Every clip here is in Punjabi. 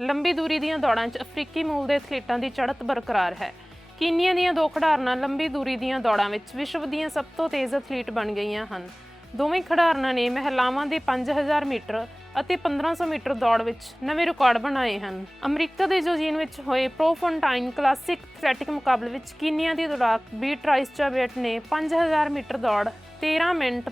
ਲੰਬੀ ਦੂਰੀ ਦੀਆਂ ਦੌੜਾਂ 'ਚ ਅਫਰੀਕੀ ਮੂਲ ਦੇ ਐਥਲੀਟਾਂ ਦੀ ਚੜ੍ਹਤ ਬਰਕਰਾਰ ਹੈ। ਕੀਨੀਆ ਦੀਆਂ ਦੋ ਖਿਡਾਰਨਾਂ ਲੰਬੀ ਦੂਰੀ ਦੀਆਂ ਦੌੜਾਂ ਵਿੱਚ ਵਿਸ਼ਵ ਦੀਆਂ ਸਭ ਤੋਂ ਤੇਜ਼ ਐਥਲੀਟ ਬਣ ਗਈਆਂ ਹਨ। ਦੋਵੇਂ ਖਿਡਾਰਨਾਂ ਨੇ ਮਹਿਲਾਵਾਂ ਦੇ 5000 ਮੀਟਰ ਅਤੇ 1500 ਮੀਟਰ ਦੌੜ ਵਿੱਚ ਨਵੇਂ ਰਿਕਾਰਡ ਬਣਾਏ ਹਨ। ਅਮਰੀਕਾ ਦੇ ਜੋਜੀਨ ਵਿੱਚ ਹੋਏ ਪ੍ਰੋਫੋਨਟਾਈਨ ਕਲਾਸਿਕ ਐਥਲੈਟਿਕ ਮੁਕਾਬਲੇ ਵਿੱਚ ਕੀਨੀਆ ਦੀ ਦੌੜਾਕ ਬੀਟ ਰਾਈਸ ਚਾਬੇਟ ਨੇ 5000 ਮੀਟਰ ਦੌੜ 13 ਮਿੰਟ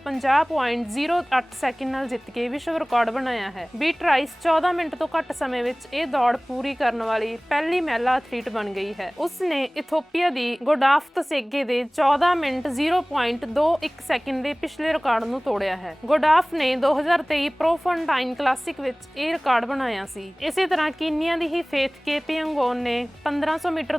50.08 ਸੈਕਿੰਡ ਨਾਲ ਜਿੱਤ ਕੇ ਵਿਸ਼ਵ ਰਿਕਾਰਡ ਬਣਾਇਆ ਹੈ। ਬੀਟ ਰਾਈਸ 14 ਮਿੰਟ ਤੋਂ ਘੱਟ ਸਮੇਂ ਵਿੱਚ ਇਹ ਦੌੜ ਪੂਰੀ ਕਰਨ ਵਾਲੀ ਪਹਿਲੀ ਮਹਿਲਾ ਐਥਲੀਟ ਬਣ ਗਈ ਹੈ। ਉਸ ਨੇ ਇਥੋਪੀਆ ਦੀ ਗੋਡਾਫ ਤਸੇਗੇ ਦੇ 14 ਮਿੰਟ 0.21 ਸੈਕਿੰਡ ਦੇ ਪਿਛਲੇ ਰਿਕਾਰਡ ਨੂੰ ਤੋੜਿਆ ਹੈ। ਗੋਡਾਫ ਨੇ 2023 ਪ੍ਰੋਫੋਨਟਾਈਨ ਕਲਾਸਿਕ ਵਿੱਚ ਇਹ ਰਿਕਾਰਡ ਬਣਾਇਆ ਸੀ। ਇਸੇ ਤਰ੍ਹਾਂ ਕੀਨੀਆ ਦੀ ਹੀ ਫੇਥ ਕੇਪੀਅੰਗੋਨ ਨੇ 1500 ਮੀਟਰ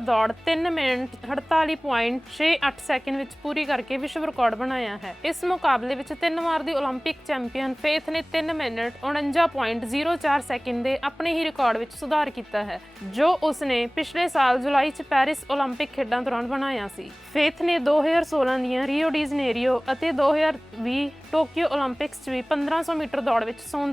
ਦੌੜ 3 ਮਿੰਟ 48.68 ਸੈਕਿੰਡ ਵਿੱਚ ਪੂਰੀ ਕਰਕੇ ਵਿਸ਼ਵ ਰਿਕਾਰਡ ਬਣਾਇਆ ਹੈ। ਇਸ ਮੁਕਾਬਲੇ ਵਿੱਚ ਤਿੰਨ ਵਾਰ ਦੀ 올림픽 ਚੈਂਪੀਅਨ ਫੇਥ ਨੇ 3 ਮਿੰਟ 49.04 ਸੈਕਿੰਡ ਦੇ ਆਪਣੇ ਹੀ ਰਿਕਾਰਡ ਵਿੱਚ ਸੁਧਾਰ ਕੀਤਾ ਹੈ, ਜੋ ਉਸ ਨੇ ਪਿਛਲੇ ਸਾਲ ਜੁਲਾਈ 'ਚ ਪੈਰਿਸ 올림픽 ਖੇਡਾਂ ਦੌਰਾਨ ਬਣਾਇਆ ਸੀ। ਫੇਥ ਨੇ 2016 ਦੀਆਂ ਰੀਓ ਡੀ ਜਨੇਰੀਓ ਅਤੇ 2020 ਟੋਕੀਓ 올림픽ਸ 'ਚ ਵੀ 1500 ਮੀਟਰ ਦੌੜ ਵਿੱਚ ਸੋਨ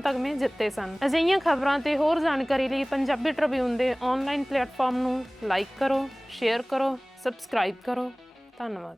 ਤਗਮੇ ਜਿੱਤੇ ਸਨ। ਅਜਿਹੀਆਂ ਖਬਰਾਂ ਤੇ ਹੋਰ ਜਾਣਕਾਰੀ ਲਈ ਪੰਜਾਬੀ ਟ੍ਰਿਬਿਊਨ ਦੇ ਆਨਲਾਈਨ ਪਲੇਟਫਾਰਮ ਨੂੰ ਲਾਈਕ ਕਰੋ ਸ਼ੇਅਰ ਕਰੋ ਸਬਸਕ੍ਰਾਈਬ ਕਰੋ। ਧੰਨਵਾਦ।